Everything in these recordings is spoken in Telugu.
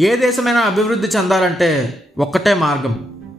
ఏ దేశమైనా అభివృద్ధి చెందాలంటే ఒక్కటే మార్గం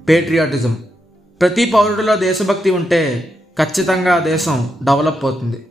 పేట్రియాటిజం ప్రతి పౌరుడిలో దేశభక్తి ఉంటే ఖచ్చితంగా ఆ దేశం డెవలప్ అవుతుంది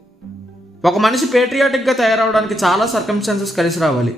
ఒక మనిషి పేట్రియాటిక్గా తయారవడానికి చాలా సర్కమ్స్టాన్సెస్ కలిసి రావాలి.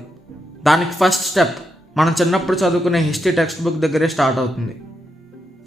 దానికి ఫస్ట్ స్టెప్ మనం చిన్నప్పుడు చదువుకునే హిస్టరీ టెక్స్ట్ బుక్ దగ్గరే స్టార్ట్ అవుతుంది.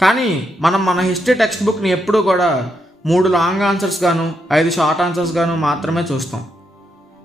కానీ మనం మన హిస్టరీ టెక్స్ట్ బుక్ని ఎప్పుడూ కూడా మూడు లాంగ్ ఆన్సర్స్ గాను ఐదు షార్ట్ ఆన్సర్స్ గాను మాత్రమే చూస్తాం.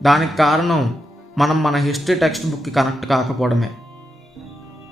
దానికి కారణం మనం మన హిస్టరీ టెక్స్ట్ బుక్కి కనెక్ట్ కాకపోవడమే.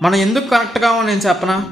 మనం ఎందుకు కనెక్ట్ కావో నేను చెప్పనా?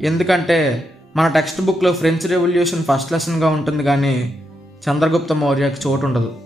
ఎందుకంటే మన టెక్స్ట్ బుక్లో ఫ్రెంచ్ రెవల్యూషన్ ఫస్ట్ లెసన్గా ఉంటుంది కానీ చంద్రగుప్త మౌర్యకి చోటు ఉండదు.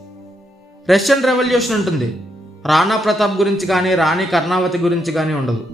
రష్యన్ రెవల్యూషన్ ఉంటుంది. రాణా ప్రతాప్ గురించి కానీ రాణి కర్ణావతి గురించి కానీ ఉండదు.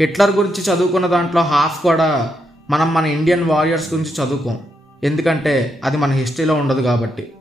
హిట్లర్ గురించి చదువుకున్న దాంట్లో హాఫ్ కూడా మనం మన ఇండియన్ వారియర్స్ గురించి చదువుకోం. ఎందుకంటే అది మన హిస్టరీలో ఉండదు కాబట్టి.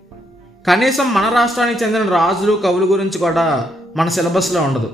కనీసం మన రాష్ట్రానికి చెందిన రాజులు కవుల గురించి కూడా మన సిలబస్లో ఉండదు.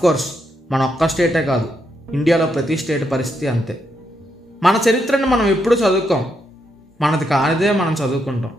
కోర్స్ మన ఒక్క స్టేటే కాదు. ఇండియాలో ప్రతి స్టేట్ పరిస్థితి అంతే. మన చరిత్రను మనం ఎప్పుడు చదువుకోం? మనది కానిదే మనం చదువుకుంటాం.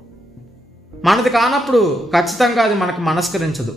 మనది కానప్పుడు ఖచ్చితంగా అది మనకు మనస్కరించదు.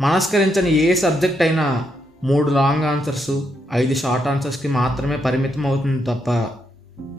మనస్కరించని ఏ సబ్జెక్ట్ అయినా మూడు లాంగ్ ఆన్సర్స్ ఐదు షార్ట్ ఆన్సర్స్కి మాత్రమే పరిమితం అవుతుంది తప్ప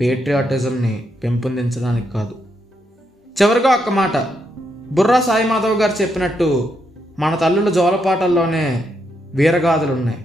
పేట్రియాటిజంని పెంపొందించడానికి కాదు. చివరిగా ఒక్క మాట. బుర్రా సాయిమాధవ్ గారు చెప్పినట్టు మన తల్లుల జోలపాటల్లోనే వీరగాథలు ఉన్నాయి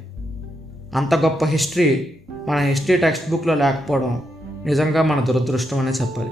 అంత గొప్ప హిస్టరీ మన హిస్టరీ టెక్స్ట్ బుక్లో లేకపోవడం నిజంగా మన దురదృష్టం అనే చెప్పాలి.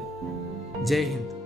జై హింద్.